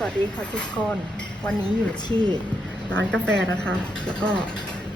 สวัสดีค่ะทุกคนวันนี้อยู่ที่ร้านกาแฟนะคะ แล้วก็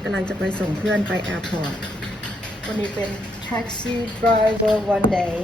กำลังจะไปส่งเพื่อนไปแอร์พอร์ตวันนี้เป็น taxi driver one day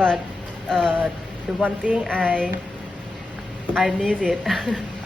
but uh, the one thing I I need it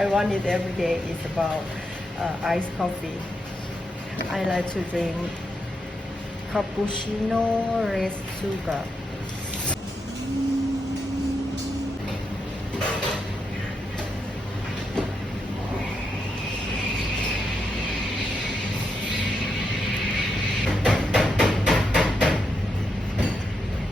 I want it every day is about uh, iced coffee I like to drink cappuccino red sugar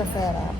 กาแฟแล้ว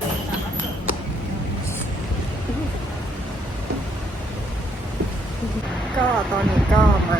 ก็ตอนนี้ก็มา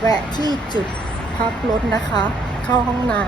แวะที่จุดพักรถนะคะ เข้าห้องน้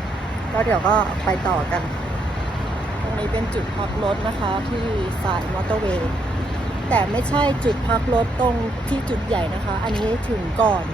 ำแล้วเดี๋ยวก็ไปต่อกัน ตรงนี้เป็นจุดพักรถนะคะที่สายมอเตอร์เวย์แต่ไม่ใช่จุดพักรถตรงที่จุดใหญ่นะคะ อันนี้ถึงก่อน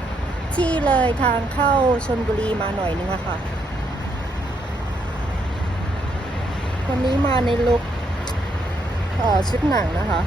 ที่เลยทางเข้าชนบุรีมาหน่อยนึงอะค่ะ วันนี้มาในลุคชุดหนังนะคะ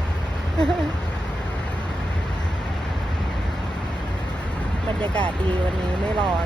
บรรยากาศดีวันนี้ไม่ร้อน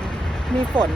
มีฝน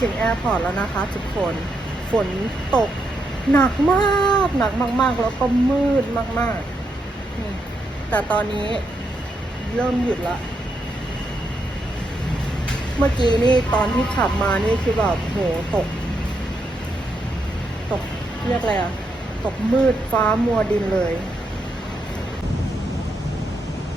ถึงแอร์พอร์ตแล้วนะคะทุกคน ฝนตก หนักมากหนักมาก ๆ แล้วก็มืดมากๆอืมแต่ตอนนี้เริ่มหยุดละ เมื่อกี้นี่ตอนที่ขับมานี่คือแบบโหตก ตกเรียกอะไรอะตกมืดฟ้ามัวดินเลย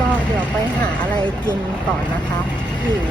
ก็ เดี๋ยวไปหาอะไรกินก่อนนะคะหิว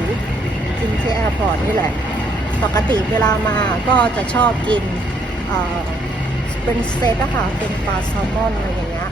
กินที่แอร์พอร์ตนี่แหละ ปกติเวลามาก็จะชอบกินเป็นเซตอะค่ะ เป็นปลาแซลมอนอะไรอย่างเงี้ย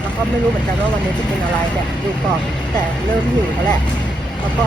แล้วก็ไม่รู้เหมือนกันว่าวันนี้จะเป็นอะไรแบบดูก่อนแต่เริ่มหิวแล้วแหละ แล้วก็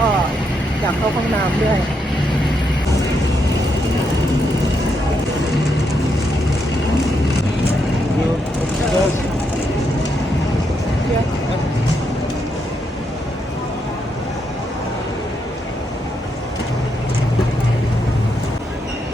อยากเข้าห้องน้ำด้วย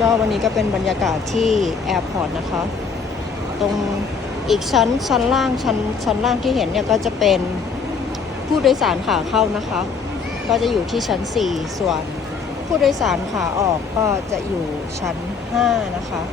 ก็ วันนี้ก็เป็นบรรยากาศที่แอร์พอร์ตนะคะ ตรงอีกชั้นชั้นล่างชั้นชั้นล่างที่เห็นเนี่ยก็จะเป็นผู้โดยสารขาเข้านะคะ ก็จะอยู่ที่ชั้น 4 ส่วนผู้โดยสารขาออกก็จะอยู่ชั้น 5 นะคะ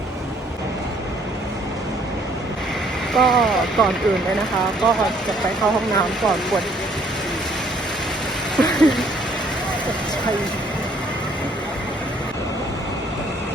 ก็ก่อนอื่นเลยนะคะ ก็จะไปเข้าห้องน้ำก่อนปวดปวดชัย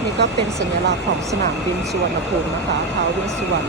นี่ก็เป็นสัญลักษณ์ของสนามบินสุวรรณภูมินะคะท้าวเวสสุวรรณ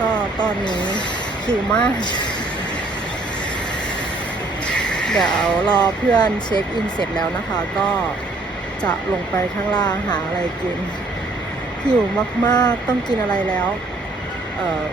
ก็ต อนนี้หิวมาก เดี๋ยวรอเพื่อนเช็คอินเสร็จแล้วนะคะ ก็จะลงไปข้างล่างหาอะไรกิน หิวมากๆ ต้องกินอะไรแล้ว เออ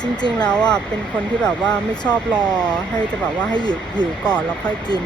จริง ๆ แล้วอะเป็นคนที่แบบว่าไม่ชอบรอให้จะแบบว่าให้หิวหิวก่อนแล้วค่อยกิน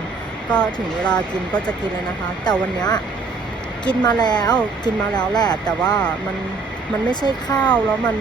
ก็ถึงเวลากินก็จะกินเลยนะคะ แต่วันนี้กินมาแล้วกินมาแล้วแหละ แต่ว่ามันมันไม่ใช่ข้าวแล้วมัน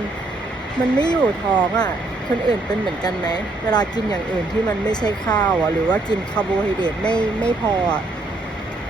มันไม่อยู่ท้องอะ คนอื่นเป็นเหมือนกันไหม เวลากินอย่างอื่นที่มันไม่ใช่ข้าวอะ หรือว่ากินคาร์โบไฮเดรตไม่ไม่พออะ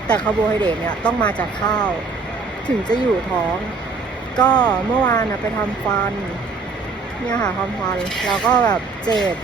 แต่คาร์โบไฮเดรตเนี่ยต้องมาจากข้าว ถึงจะอยู่ท้อง ก็เมื่อวานนะไปทำฟัน เนี่ยค่ะทำฟัน แล้วก็แบบเจ็บ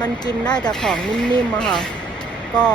มันกินได้แต่ของนิ่มๆอะค่ะ ก็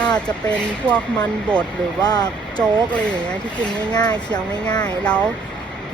น่าจะเป็นพวกมันบดหรือว่าโจ๊กอะไรอย่างเงี้ยที่กินง่ายๆเคี้ยวง่าย ๆ แล้ว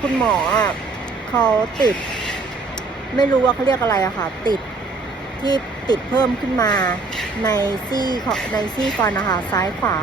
คุณหมออะ เขาติด ไม่รู้ว่าเขาเรียกอะไรอะค่ะ ติดที่ติดเพิ่มขึ้นมาในซี่ของในซี่ฟันนะคะซ้ายขวา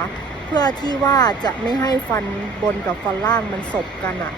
เพื่อที่ว่าจะไม่ให้ฟันบนกับฟันล่างมันสบกันอะ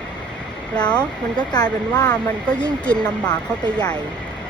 แล้วมันก็กลายเป็นว่ามันก็ยิ่งกินลำบากเข้าไปใหญ่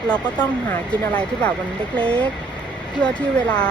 เราก็ต้องหากินอะไรที่แบบมันเล็กๆ เพื่อที่เวลา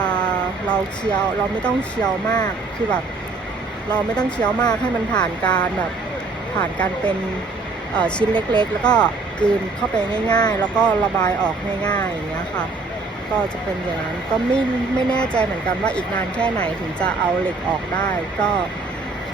เราเคี้ยว เราไม่ต้องเคี้ยวมากคือแบบ เราไม่ต้องเคี้ยวมากให้มันผ่านการแบบผ่านการเป็น ชิ้นเล็กๆ แล้วก็กลืนเข้าไปง่าย ๆ แล้วก็ระบายออกง่ายๆอย่างเงี้ยค่ะ ก็จะเป็นอย่างนั้นก็ไม่ไม่แน่ใจเหมือนกันว่าอีกนานแค่ไหนถึงจะเอาเหล็กออกได้ ก็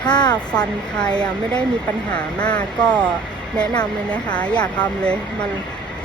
ถ้าฟันใครไม่ได้มีปัญหามากก็แนะนำเลยนะคะ อย่าทำเลย มัน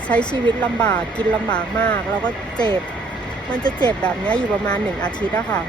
ใช้ชีวิตลำบากกินลำบากมาก แล้วก็เจ็บ มันจะเจ็บแบบเนี้ยอยู่ประมาณหนึ่งอาทิตย์อะค่ะ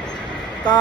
ก็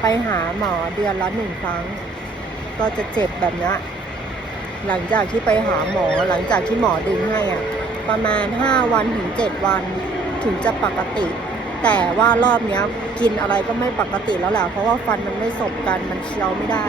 ไปหาหมอเดือนละหนึ่งครั้ง ก็จะเจ็บแบบเนี้ย หลังจากที่ไปหาหมอหลังจากที่หมอดึงให้อะประมาณ 5 วันถึง 7 วันถึงจะปกติ แต่ว่ารอบเนี้ยกินอะไรก็ไม่ปกติแล้วแหละเพราะว่าฟันมันไม่สบกันมันเคี้ยวไม่ได้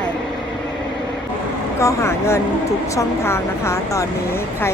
ก็หาเงินทุกช่องทางนะคะ ตอนนี้ใคร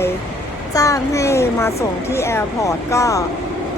จ้างให้มาส่งที่แอร์พอร์ตก็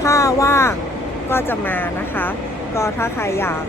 ถ้าว่างก็จะมานะคะ ก็ถ้าใครอยาก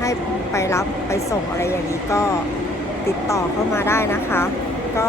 ให้ไปรับไปส่งอะไรอย่างนี้ก็ติดต่อเข้ามาได้นะคะ ก็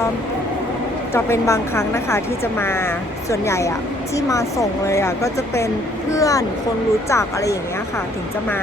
จะเป็นบางครั้งนะคะที่จะมาส่วนใหญ่อะที่มาส่งเลยอะก็จะเป็นเพื่อนคนรู้จักอะไรอย่างเงี้ยค่ะ ถึงจะมา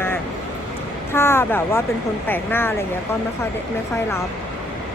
ถ้าแบบว่าเป็นคนแปลกหน้าอะไรเงี้ยก็ไม่ค่อยไม่ค่อยรับ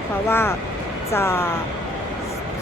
เพราะว่าจะ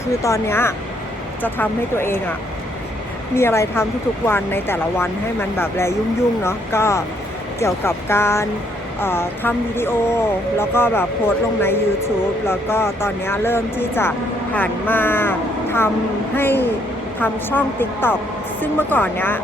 คือตอนเนี้ยจะทำให้ตัวเองอะมีอะไรทำทุกๆวันในแต่ละวันให้มันแบบแลยุ่งๆเนาะก็เกี่ยวกับการ ทำวิดีโอ แล้วก็แบบโพสลงใน YouTube แล้วก็ตอนนี้เริ่มที่จะหันมาทำให้ทำช่อง TikTok ซึ่งเมื่อก่อนเนี้ย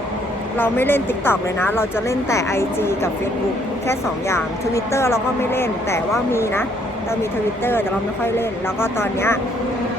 เราไม่เล่น TikTok เลยนะ เราจะเล่นแต่ IG กับ Facebook แค่ 2 อย่าง Twitter เราก็ไม่เล่น แต่ว่ามีนะ เรามี Twitter แต่เราไม่ค่อยเล่น แล้วก็ตอนนี้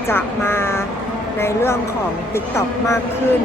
จะมาในเรื่องของ TikTok มากขึ้น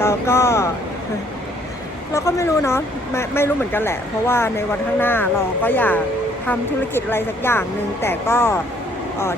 แล้วก็ เราก็ไม่รู้เนาะไม่ไม่รู้เหมือนกันแหละ เพราะว่าในวันข้างหน้าเราก็อยากทำธุรกิจอะไรสักอย่างหนึ่งแต่ก็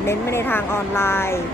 เน้นไปในทางออนไลน์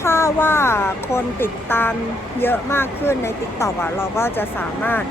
ถ้าว่าคนติดตามเยอะมากขึ้นใน TikTok อะเราก็จะสามารถ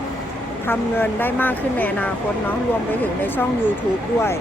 ทำเงินได้มากขึ้นในอนาคตเนาะรวมไปถึงในช่อง YouTube ด้วย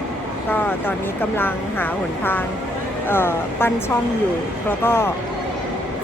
ก็ตอนนี้กำลังหาหนทางปั้นช่องอยู่ แล้วก็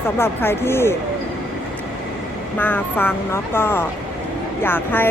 สำหรับใครที่มาฟังเนาะก็ อยากให้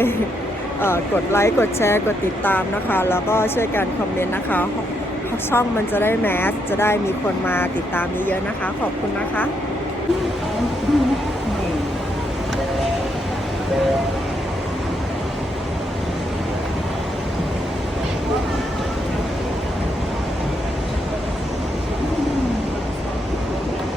กดไลค์กดแชร์กดติดตามนะคะ แล้วก็ช่วยกันคอมเมนต์นะคะ ช่องมันจะได้แมสจะได้มีคนมาติดตามเยอะๆนะคะ ขอบคุณนะคะ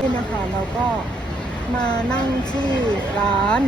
นี่นะคะเราก็มานั่งที่ร้าน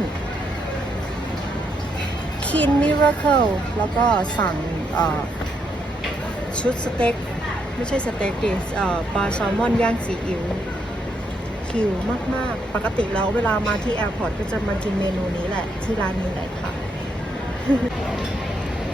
Kin Miracle แล้วก็สั่งชุดสเต็ก ไม่ใช่สเต็กดิเอ่อปลาแซลมอนย่างซีอิ๊วคิวมาก ๆ ปกติแล้วเวลามาที่แอร์พอร์ตก็จะมากินเมนูนี้แหละ ที่ร้านนี้แหละค่ะ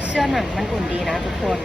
เสื้อหนังมันอุ่นดีนะทุกคน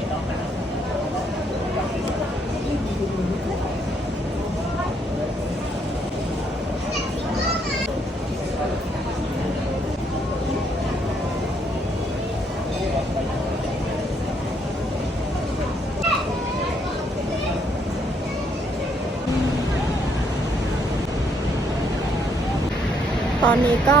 นี้ก็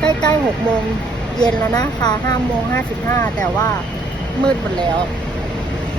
ใกล้ๆหกโมงเย็นแล้วนะคะห้าโมงห้าสิบห้าแต่ว่ามืดหมดแล้ว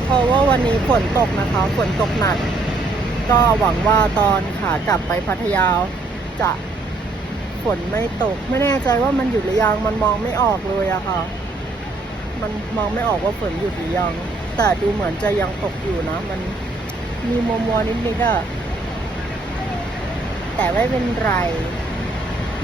เพราะว่าวันนี้ฝนตกนะคะ ฝนตกหนัก ก็หวังว่าตอนขากลับไปพัทยาจะฝนไม่ตก ไม่แน่ใจว่ามันหยุดหรือยัง มันมองไม่ออกเลยอะค่ะ มันมองไม่ออกว่าฝนหยุดหรือยัง แต่ดูเหมือนจะยังตกอยู่นะ มันมีมัวมัวๆนิดอะแต่ไม่เป็นไร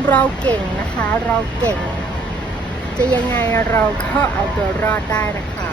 เราเก่งนะคะ เราเก่ง จะยังไงเราก็เอาตัวรอดได้นะคะ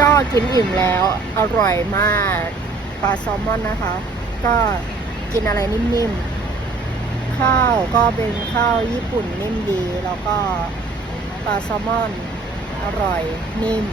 ก็กินอิ่มแล้วอร่อยมากปลาแซลมอนนะคะ ก็กินอะไรนิ่มๆ ข้าวก็เป็นข้าวญี่ปุ่นนิ่มดี แล้วก็ปลาแซลมอนออร่อยนิ่ม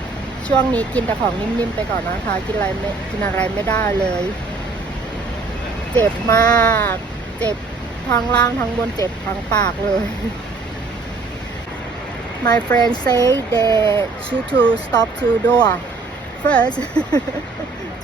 ช่วงนี้กินแต่ของนิ่มๆไปก่อนนะคะ กินอะไรไม่กินอะไรไม่ได้เลย เจ็บมาก เจ็บทั้งล่างทั้งบนเจ็บทั้งปากเลย My friend say they should to stop to door first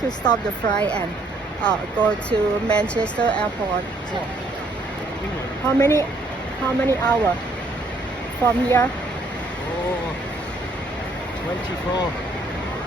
to stop the flight and uh, go to Manchester Airport. How many how many hour from here? Oh, 24.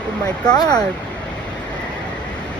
Oh my god.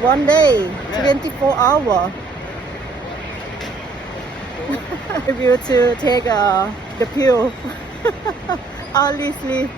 One day, Yeah. 24 hour. if you to take uh, the pill, honestly.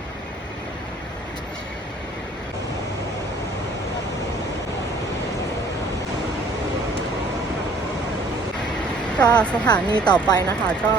ก็สถานีต่อไปนะคะก็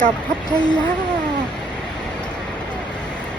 กลับพัทยา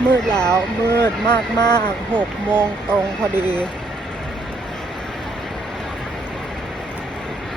มืดแล้ว มืดมากมากหกโมงตรงพอดี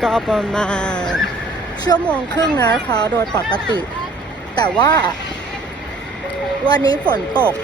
ก็ประมาณชั่วโมงครึ่งนะคะโดยปกติ แต่ว่า วันนี้ฝนตก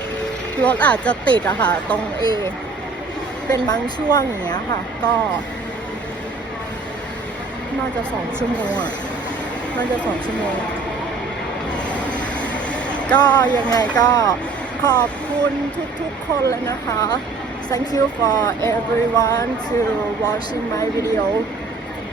รถอาจจะติดอะค่ะ ตรงเอ เป็นบางช่วงอย่างเงี้ยค่ะ ก็ น่าจะสองชั่วโมงอะน่าจะสองชั่วโมง ก็ยังไงก็ขอบคุณทุกๆคนเลยนะคะ thank you for everyone to watching my video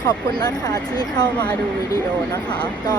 ขอบคุณนะคะที่เข้ามาดูวิดีโอนะคะ ก็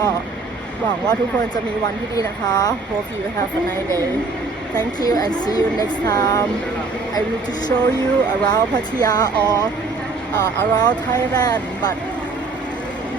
หวังว่าทุกคนจะมีวันที่ดีนะคะ hope you have a nice day thank you and see you next time I will to show you around Pattaya or uh, around Thailand but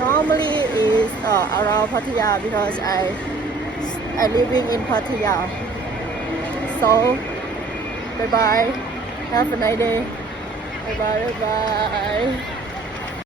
normally is uh, around Pattaya because I I living in Pattaya. So, bye bye. Have a nice day. Bye bye. Bye bye.